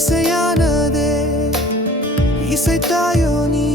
இசையானதே இசைத்தாயோ நீ.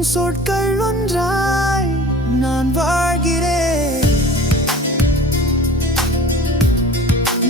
உன் சொற்கள் ஒன்றாய் நான் வாழ்கிறேன்.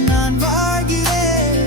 நான் வாழ்கிறேன்.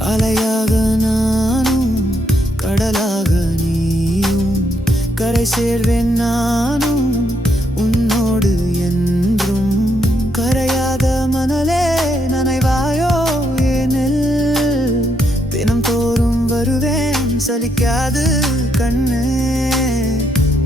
அலையாக நானும் கடலாக நீயும் கரை சேர்வேன் நானும். வருவேன் கண்ணு.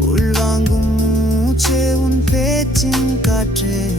உள்வாங்கும் மூச்சே உன் பேச்சின் காற்று.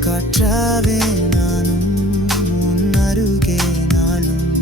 காற்றாவே நானும் உன் அருகே நாளும்.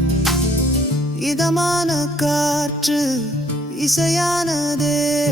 இதமான காற்று இசையானதே.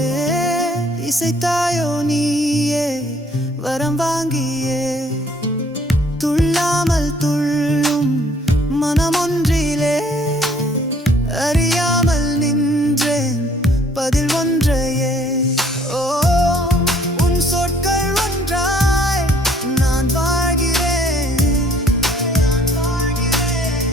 இசைத்தாயோ நீயே வரம்பா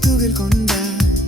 துகில் கொண்ட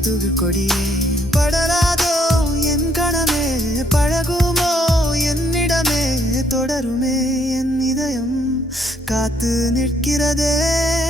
துகில் கொடியே. படராதோ என் கணமே பழகுமோ என்னிடமே தொடருமே என் இதயம். காத்து நிற்கிறதே.